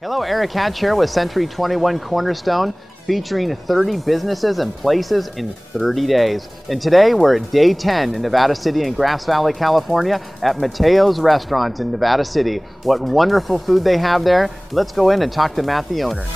Hello, Eric Hatch here with Century 21 Cornerstone, featuring 30 businesses and places in 30 days. And today we're at day 10 in Nevada City and Grass Valley, California at Matteo's Restaurant in Nevada City. What wonderful food they have there. Let's go in and talk to Matt, the owner.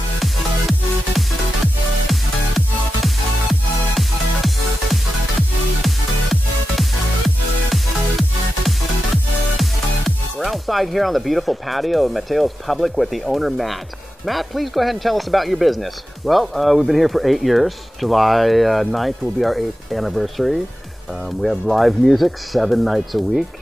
We're outside here on the beautiful patio of Matteo's Public with the owner, Matt. Matt, please go ahead and tell us about your business. Well, uh, we've been here for eight years. July uh, 9th will be our eighth anniversary. Um, we have live music seven nights a week.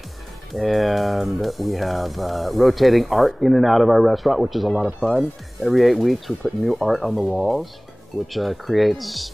And we have uh, rotating art in and out of our restaurant, which is a lot of fun. Every eight weeks, we put new art on the walls, which uh, creates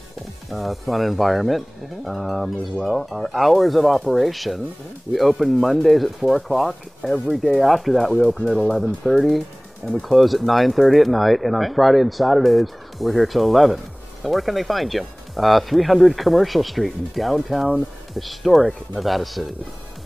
a fun environment um, as well. Our hours of operation, we open Mondays at 4 o'clock. Every day after that, we open at 11.30 and we close at 9.30 at night. And on Okay. Friday and Saturdays, we're here till 11. And where can they find you? Uh, 300 Commercial Street in downtown historic Nevada City.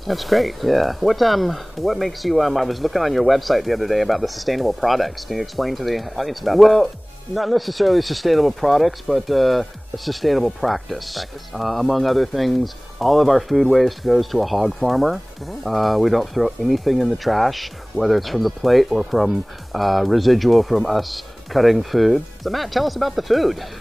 That's great. Yeah. What um what makes you um I was looking on your website the other day about the sustainable products. Can you explain to the audience about that? Well, not necessarily sustainable products, but uh, a sustainable practice. Practice. Uh, among other things, all of our food waste goes to a hog farmer. Mm-hmm. Uh, we don't throw anything in the trash, whether it's from the plate or from uh, residual from us cutting food. So Matt, tell us about the food.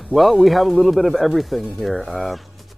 Well, we have a little bit of everything here. Uh,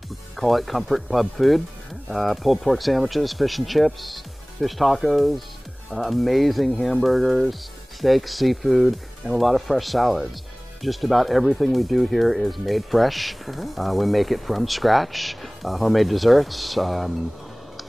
we call it comfort pub food. Uh, pulled pork sandwiches, fish and chips, fish tacos, uh, amazing hamburgers, steaks, seafood, and a lot of fresh salads. Just about everything we do here is made fresh. Uh, we make it from scratch, uh, homemade desserts, um,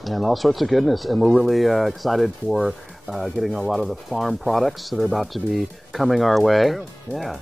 and all sorts of goodness. And we're really uh, excited for uh, getting a lot of the farm products that are about to be coming our way. Yeah.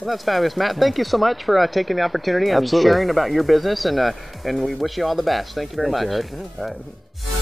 Well, that's fabulous, Matt. Thank you so much for uh, taking the opportunity and Absolutely. sharing about your business, and uh, and we wish you all the best. Thank you very Thank you, much. Eric. All right.